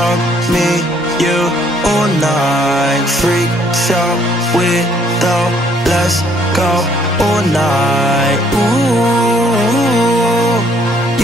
drunk, me, you, all night. Freak show without, let's go all night. Ooh,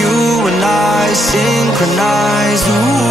you and I synchronize. Ooh,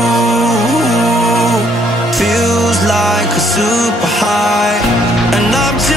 feels like a super high. And I'm just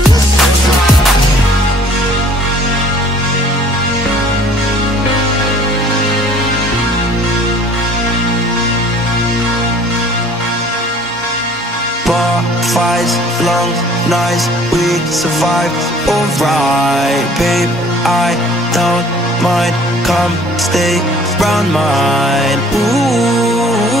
Fights, long nights, we survive alright, babe. I don't mind, come stay round mine. Ooh,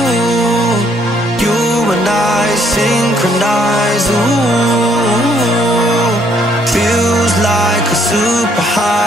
you and I synchronize. Ooh, feels like a super high.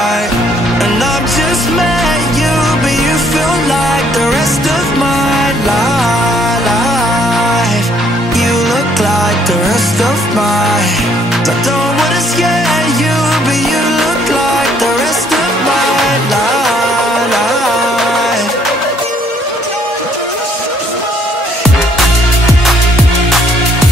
I don't wanna scare